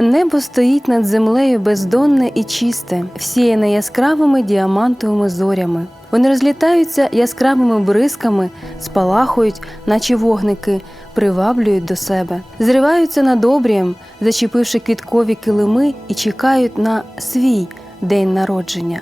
Небо стоїть над землею бездонне і чисте, всіяне яскравими діамантовими зорями. Вони розлітаються яскравими бризками, спалахують, наче вогники, приваблюють до себе, зриваються над обрієм, зачепивши квіткові килими і чекають на свій день народження.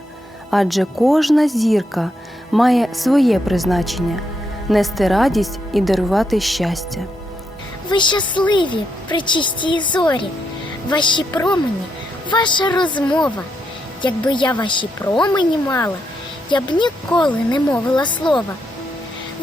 Адже кожна зірка має своє призначення нести радість і дарувати щастя. Ви щасливі, причисті зорі, ваші промені, ваша розмова. Якби я ваші промені мала, я б ніколи не мовила слова.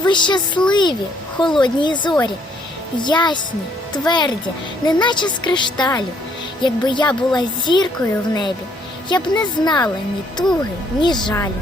Ви щасливі, холодні зорі, ясні, тверді, неначе з кришталю. Якби я була зіркою в небі, я б не знала ні туги, ні жалю.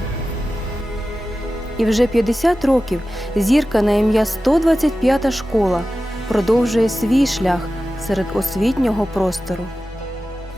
І вже 50 років зірка на ім'я 125 школа продовжує свій шлях серед освітнього простору.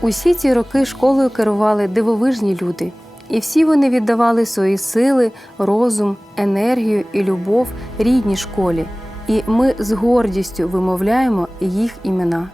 Усі ці роки школою керували дивовижні люди, і всі вони віддавали свої сили, розум, енергію і любов рідній школі. І ми з гордістю вимовляємо їх імена.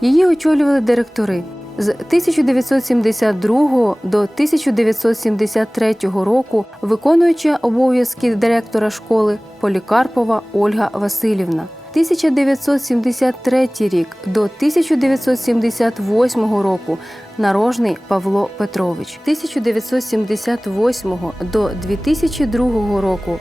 Її очолювали директори. З 1972 до 1973 року виконуюча обов'язки директора школи Полікарпова Ольга Васильівна. 1973 рік до 1978 року нарожний Павло Петрович. 1978 до 2002 року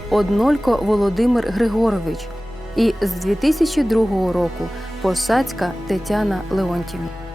Однолько Володимир Григорович. І з 2002 року Посадська Тетяна Леонтівна.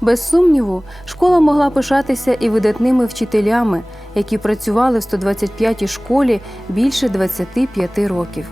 Без сумніву, школа могла пишатися і видатними вчителями, які працювали в 125-й школі більше 25 років.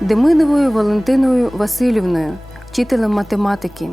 Демидовою Валентиною Васильівною, вчителем математики,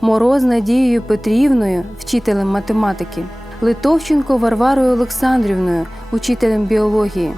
Мороз Надією Петрівною, вчителем математики, Литовченко Варварою Олександрівною, учителем біології,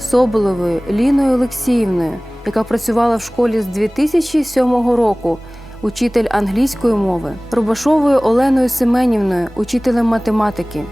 Соболовою Ліною Олексіївною, яка працювала в школі з 2007 року, учитель англійської мови, Рубашовою Оленою Семенівною, учителем математики,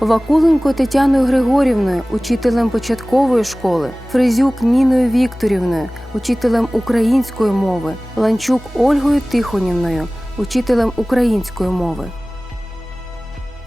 Вакуленко Тетяною Григорівною, учителем початкової школи, Фризюк Ніною Вікторівною, учителем української мови, Ланчук Ольгою Тихонівною, учителем української мови.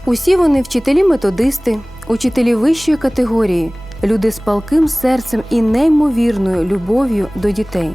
Усі вони вчителі-методисти, учителі вищої категорії, люди з палким серцем і неймовірною любов'ю до дітей.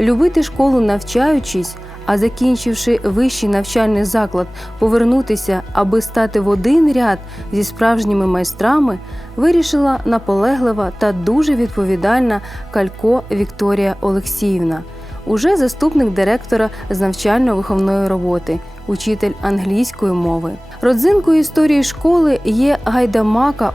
Любити школу навчаючись, а закінчивши вищий навчальний заклад, повернутися, аби стати в один ряд зі справжніми майстрами, вирішила наполеглива та дуже відповідальна Калько Вікторія Олексіївна, уже заступник директора з навчально-виховної роботи, учитель англійської мови. Родзинкою історії школи є гайдамака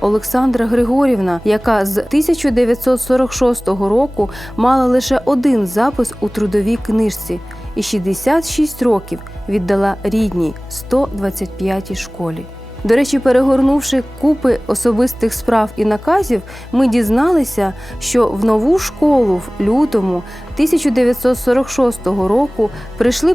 Олександра Григорівна, яка з 1946 року мала лише один запис у трудовій книжці і 66 років віддала рідній 125-й школі. До речі, перегорнувши купи особистих справ і наказів, ми дізналися, що в нову школу в лютому 1946 року прийшли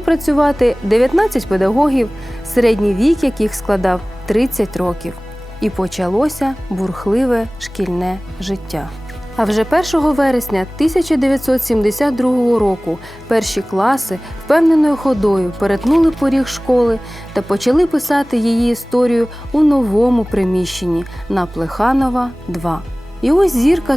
працювати 19 педагогів, середній вік яких складав 30 років. І почалося бурхливе шкільне життя. А вже 1 вересня 1972 року перші класи впевненою ходою перетнули поріг школи та почали писати її історію у новому приміщенні на Плеханова 2. І ось зірка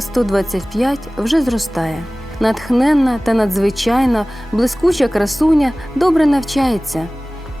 125 вже зростає. Натхненна та надзвичайно блискуча красуня добре навчається,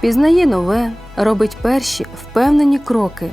пізнає нове, робить перші впевнені кроки.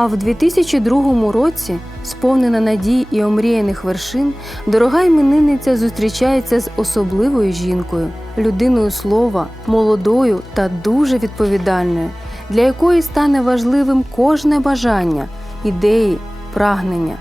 А в 2002 році, сповнена надій і омріяних вершин, дорога іменинниця зустрічається з особливою жінкою, людиною слова, молодою та дуже відповідальною, для якої стане важливим кожне бажання, ідеї, прагнення.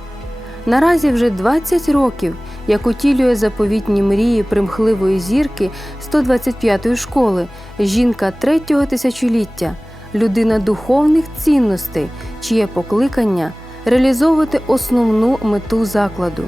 Наразі вже 20 років, як утілює заповітні мрії примхливої зірки 125-ї школи, жінка третього тисячоліття, людина духовних цінностей, чиє покликання реалізовувати основну мету закладу.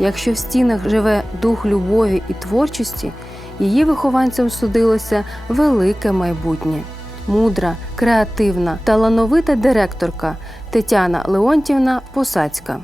Якщо в стінах живе дух любові і творчості, її вихованцям судилося велике майбутнє. Мудра, креативна, талановита директорка Тетяна Леонтівна Посацька.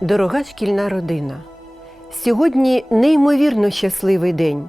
Дорога шкільна родина. Сьогодні неймовірно щасливий день.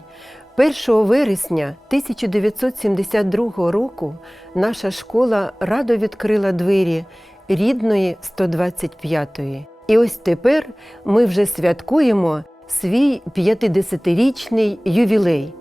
1 вересня 1972 року наша школа радо відкрила двері рідної 125-ї. І ось тепер ми вже святкуємо свій 50-річний ювілей.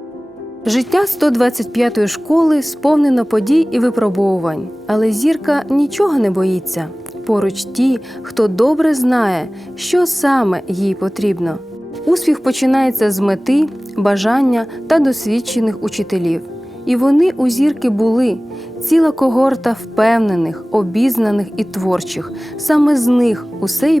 Життя 125-ї школи сповнено подій і випробовувань, але зірка нічого не боїться. Поруч ті, хто добре знає, що саме їй потрібно. Успіх починається з мети, бажання та досвідчених учителів. І вони у зірки були ціла когорта впевнених, обізнаних і творчих. Саме з них усе і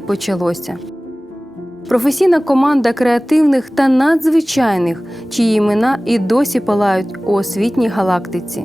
почалося. Професійна команда креативних та надзвичайних, чиї імена і досі палають у освітній галактиці.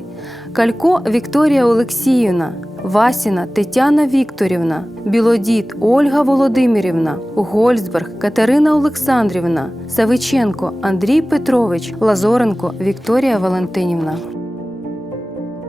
Калько Вікторія Олексіївна, Васіна Тетяна Вікторівна, Білодід Ольга Володимирівна, Гольцберг Катерина Олександрівна, Савиченко Андрій Петрович, Лазоренко Вікторія Валентинівна.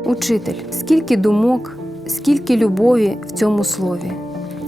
Учитель, скільки думок, скільки любові в цьому слові.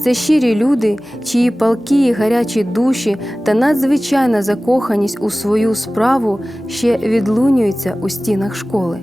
Це щирі люди, чиї палкі і гарячі душі та надзвичайна закоханість у свою справу ще відлунюються у стінах школи.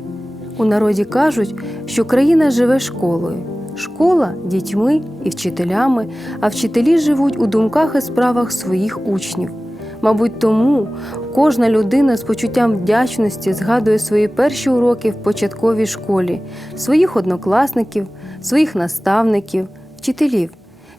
У народі кажуть, що країна живе школою. Школа дітьми і вчителями, а вчителі живуть у думках і справах своїх учнів. Мабуть, тому кожна людина з почуттям вдячності згадує свої перші уроки в початковій школі, своїх однокласників, своїх наставників, вчителів.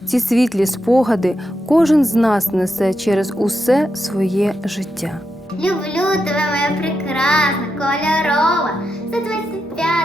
Ці світлі спогади кожен з нас несе через усе своє життя. Люблю тебе, моя прекрасна, кольорова,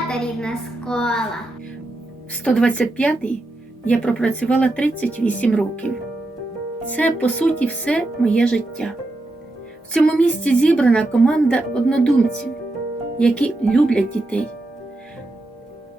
125 рідна школа. В 125-й я пропрацювала 38 років. Це, по суті, все моє життя. В цьому місці зібрана команда однодумців, які люблять дітей,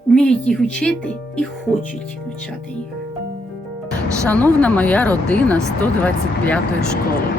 вміють їх вчити і хочуть навчати їх. Шановна моя родина 125-ї школи,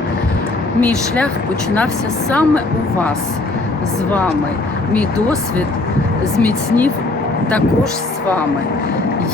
мій шлях починався саме у вас, з вами. Мій досвід зміцнів також з вами.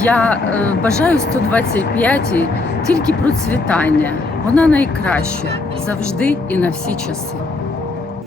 Я е, бажаю 125-й тільки процвітання. Вона найкраща завжди і на всі часи.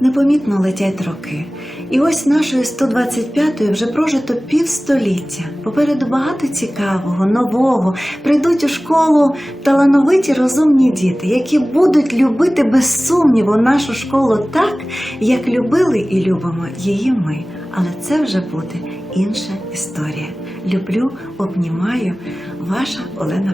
Непомітно летять роки. І ось нашою 125-ю вже прожито півстоліття. Попереду багато цікавого, нового. Прийдуть у школу талановиті розумні діти, які будуть любити без сумніву нашу школу так, як любили і любимо її ми. Але це вже буде інша історія. Люблю, обнімаю, ваша Олена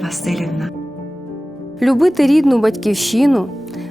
Васильівна. Любити рідну батьківщину,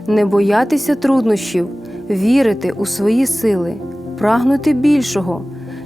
не боятися труднощів, вірити у свої сили, прагнути більшого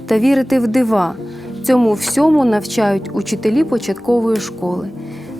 та вірити в дива. Цьому всьому навчають учителі початкової школи,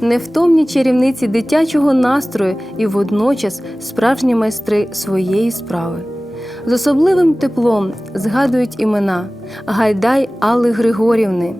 невтомні чарівниці дитячого настрою і водночас справжні майстри своєї справи. З особливим теплом згадують імена Гайдай Алли Григорівни,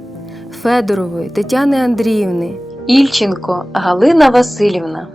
Федорової Тетяни Андріївни, Ільченко Галина Васильівна,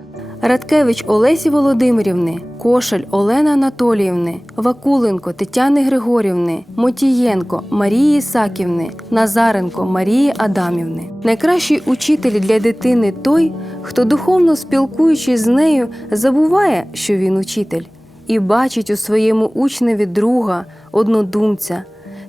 Радкевич Олесі Володимирівни, Кошель Олени Анатоліївни, Вакуленко Тетяни Григорівни, Мотієнко Марії Ісаківни, Назаренко Марії Адамівни. Найкращий учитель для дитини той, хто духовно спілкуючись з нею, забуває, що він учитель, і бачить у своєму учневі друга, однодумця.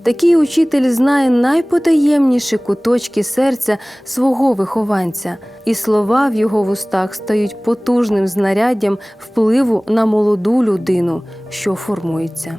Такий учитель знає найпотаємніші куточки серця свого вихованця, і слова в його вустах стають потужним знаряддям впливу на молоду людину, що формується.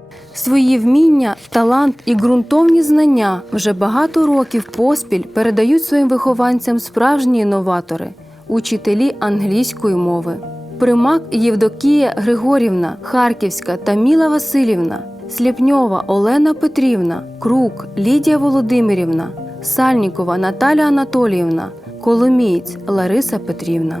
Свої вміння, талант і ґрунтовні знання вже багато років поспіль передають своїм вихованцям справжні інноватори, учителі англійської мови. Примак Євдокія Григорівна, Харківська та Міла Васильівна, Сліпньова Олена Петрівна, Крук Лідія Володимирівна, Сальнікова Наталя Анатоліївна, Коломієць Лариса Петрівна.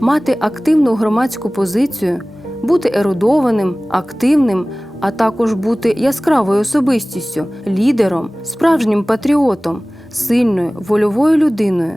Мати активну громадську позицію, бути ерудованим, активним, а також бути яскравою особистістю, лідером, справжнім патріотом, сильною вольовою людиною.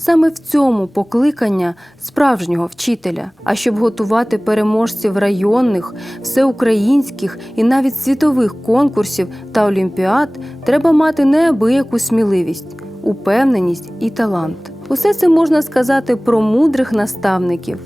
Саме в цьому покликання справжнього вчителя. А щоб готувати переможців районних, всеукраїнських і навіть світових конкурсів та олімпіад, треба мати неабияку сміливість, упевненість і талант. Усе це можна сказати про мудрих наставників.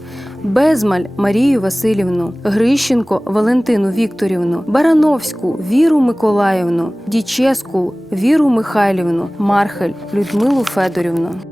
Безмаль Марію Васильівну, Грищенко Валентину Вікторівну, Барановську Віру Миколаївну, Діческу Віру Михайлівну, Мархель Людмилу Федорівну.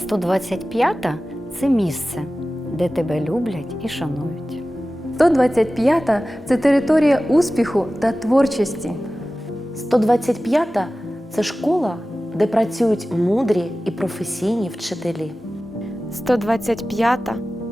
125 це місце, де тебе люблять і шанують. 125 це територія успіху та творчості. 125-та це школа, де працюють мудрі і професійні вчителі. 125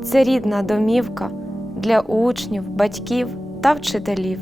це рідна домівка для учнів, батьків та вчителів.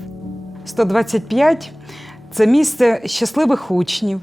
125 це місце щасливих учнів,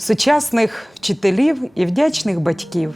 сучасних вчителів і вдячних батьків.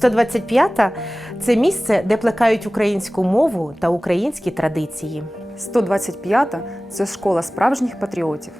125-та – це місце, де плекають українську мову та українські традиції. 125-та – це школа справжніх патріотів.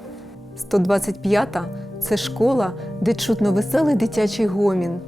125-та – це школа, де чутно веселий дитячий гомін.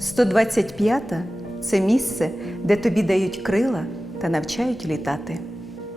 125-та – це місце, де тобі дають крила та навчають літати.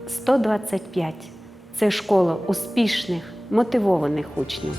125 це школа успішних, мотивованих учнів.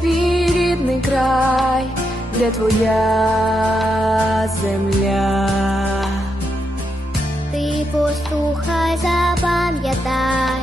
Твій рідний край, де твоя земля. Ти послухай, запам'ятай.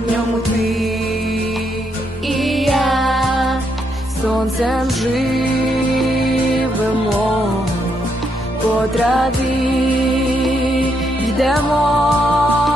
В ньому ти і я сонцем живемо, по траві йдемо.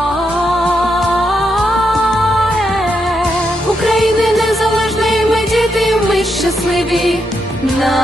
Щасливі назавжди.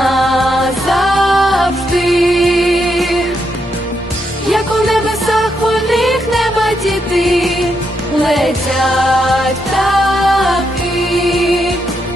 Як у небесах вольних неба діти, летять птахи,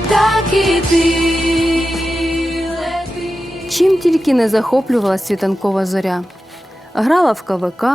так і ти. Чим тільки не захоплювала світанкова зоря. Грала в КВК,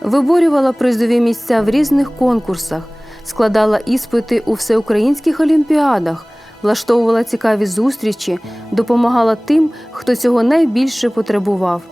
виборювала призові місця в різних конкурсах, складала іспити у всеукраїнських олімпіадах, влаштовувала цікаві зустрічі, допомагала тим, хто цього найбільше потребував,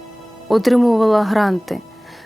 отримувала гранти.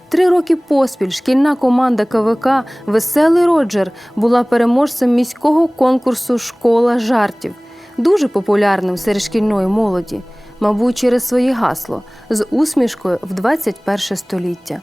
Три роки поспіль шкільна команда КВК Веселий Роджер була переможцем міського конкурсу Школа жартів, дуже популярним серед шкільної молоді, мабуть, через своє гасло з усмішкою в 21 століття.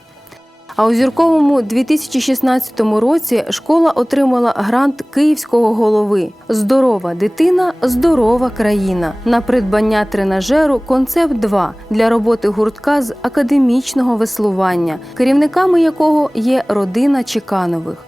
А у зірковому 2016 році школа отримала грант київського голови Здорова дитина, здорова країна на придбання тренажеру Концепт 2 для роботи гуртка з академічного веслування, керівниками якого є родина Чеканових.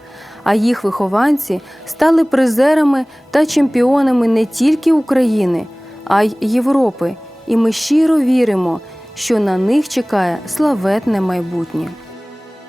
А їх вихованці стали призерами та чемпіонами не тільки України, а й Європи. І ми щиро віримо, що на них чекає славетне майбутнє.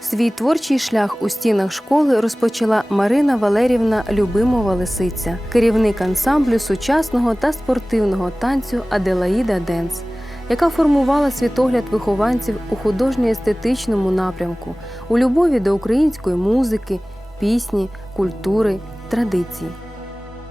Свій творчий шлях у стінах школи розпочала Марина Валерівна Любимова Лисиця, керівник ансамблю сучасного та спортивного танцю Аделаїда Денс, яка формувала світогляд вихованців у художньо-естетичному напрямку, у любові до української музики, пісні, культури, традицій.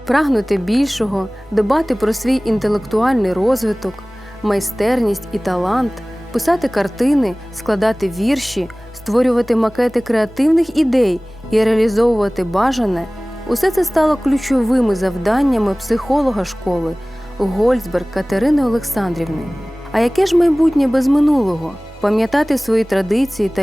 Прагнути більшого, дбати про свій інтелектуальний розвиток, майстерність і талант, писати картини, складати вірші, створювати макети креативних ідей і реалізовувати бажане усе це стало ключовими завданнями психолога школи Гольцберг Катерини Олександрівни. А яке ж майбутнє без минулого? Пам'ятати свої традиції та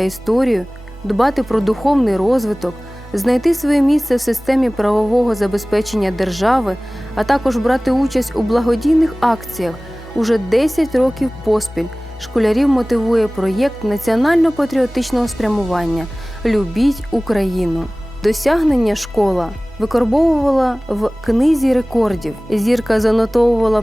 історію, дбати про духовний розвиток, знайти своє місце в системі правового забезпечення держави, а також брати участь у благодійних акціях уже 10 років поспіль. Школярів мотивує проєкт національно-патріотичного спрямування Любіть Україну. Досягнення школа викорбовувала в книзі рекордів. Зірка занотовувала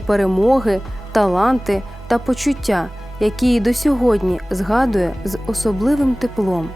перемоги, таланти та почуття, які й до сьогодні згадує з особливим теплом.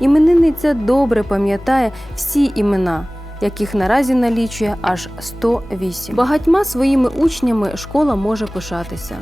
Іменинниця добре пам'ятає всі імена, яких наразі налічує аж 108. Багатьма своїми учнями школа може пишатися.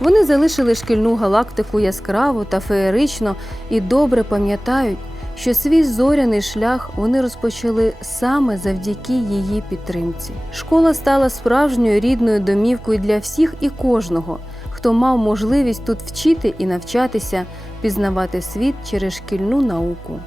Вони залишили шкільну галактику яскраво та феєрично і добре пам'ятають, що свій зоряний шлях вони розпочали саме завдяки її підтримці. Школа стала справжньою рідною домівкою для всіх і кожного, хто мав можливість тут вчити і навчатися, пізнавати світ через шкільну науку.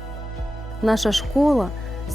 Наша школа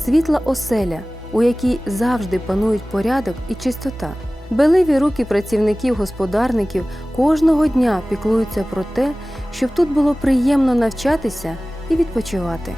світла оселя, у якій завжди панують порядок і чистота. Беливі руки працівників-господарників кожного дня піклуються про те, щоб тут було приємно навчатися і відпочивати.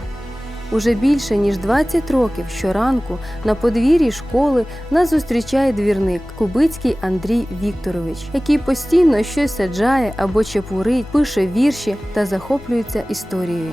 Уже більше ніж 20 років щоранку на подвір'ї школи нас зустрічає двірник Кубицький Андрій Вікторович, який постійно щось саджає або чепурить, пише вірші та захоплюється історією.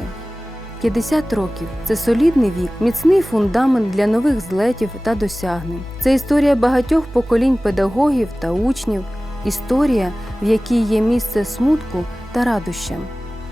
50 років це солідний вік, міцний фундамент для нових злетів та досягнень. Це історія багатьох поколінь педагогів та учнів, історія, в якій є місце смутку та радощам,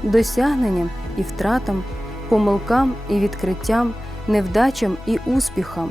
досягненням і втратам, помилкам і відкриттям, невдачам і успіхам,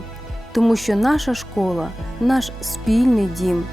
тому що наша школа наш спільний дім.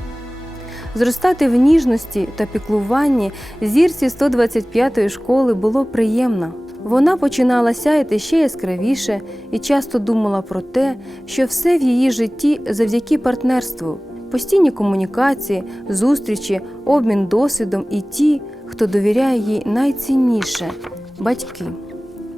Зростати в ніжності та піклуванні зірці 125-ї школи було приємно. Вона починала сяяти ще яскравіше і часто думала про те, що все в її житті завдяки партнерству, постійні комунікації, зустрічі, обмін досвідом і ті, хто довіряє їй найцінніше батьки.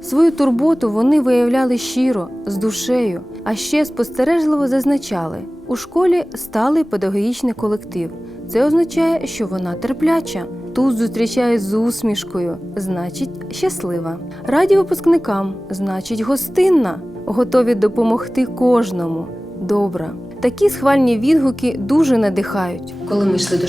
Свою турботу вони виявляли щиро, з душею, а ще спостережливо зазначали у школі сталий педагогічний колектив. Це означає, що вона терпляча. Тут зустрічають з усмішкою, значить щаслива. Раді випускникам, значить гостинна, готові допомогти кожному. Добра. Такі схвальні відгуки дуже надихають. Коли ми йшли до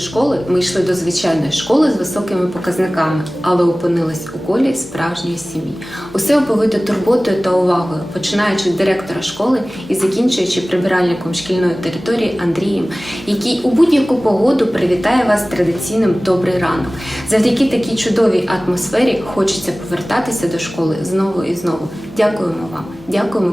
школи, ми йшли до звичайної школи з високими показниками, але опинились у колі справжньої сім'ї. Усе оповите турботою та увагою, починаючи від директора школи і закінчуючи прибиральником шкільної території Андрієм, який у будь-яку погоду привітає вас традиційним добрий ранок. Завдяки такій чудовій атмосфері хочеться повертатися до школи знову і знову. Дякуємо вам, дякуємо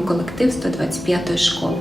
колектив 125-ї школи.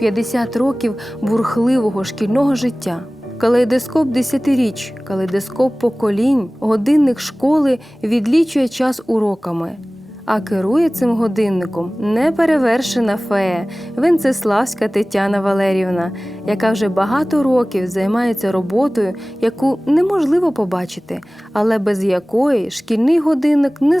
50 років бурхливого шкільного життя. Калейдоскоп десятиріч, калейдоскоп поколінь, годинник школи відлічує час уроками. А керує цим годинником неперевершена фея Венцеславська Тетяна Валерівна, яка вже багато років займається роботою, яку неможливо побачити, але без якої шкільний годинник не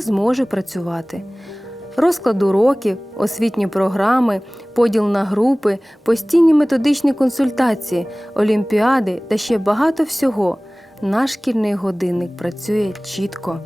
зможе працювати. Розклад уроків, освітні програми, поділ на групи, постійні методичні консультації, олімпіади та ще багато всього. Наш шкільний годинник працює чітко.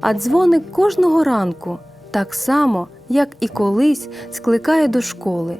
А дзвоник кожного ранку, так само, як і колись, скликає до школи.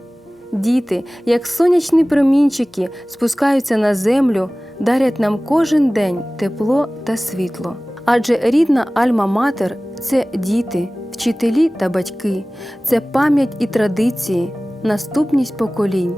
Діти, як сонячні промінчики, спускаються на землю, дарять нам кожен день тепло та світло. Адже рідна Альма-Матер це діти, вчителі та батьки, це пам'ять і традиції, наступність поколінь.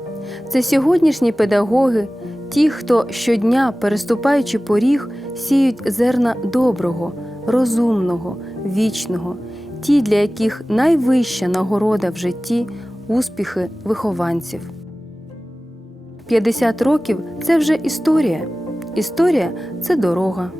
Це сьогоднішні педагоги, ті, хто щодня, переступаючи поріг, сіють зерна доброго, розумного, вічного, ті, для яких найвища нагорода в житті успіхи вихованців. 50 років це вже історія. Історія це дорога.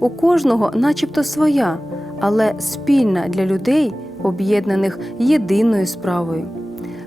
У кожного, начебто, своя, але спільна для людей, об'єднаних єдиною справою.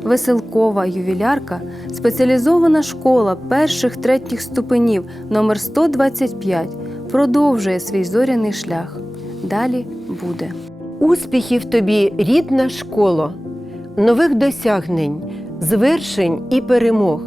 Веселкова ювілярка спеціалізована школа перших третіх ступенів номер 125 продовжує свій зоряний шлях. Далі буде. Успіхів тобі, рідна школо, нових досягнень, звершень і перемог,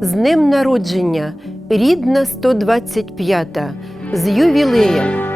з днем народження, рідна 125, з ювілеєм.